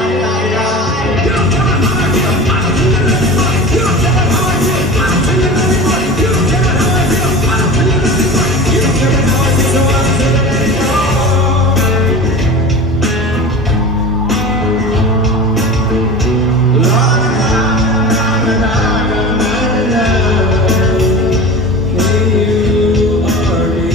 Amen.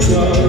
the dark.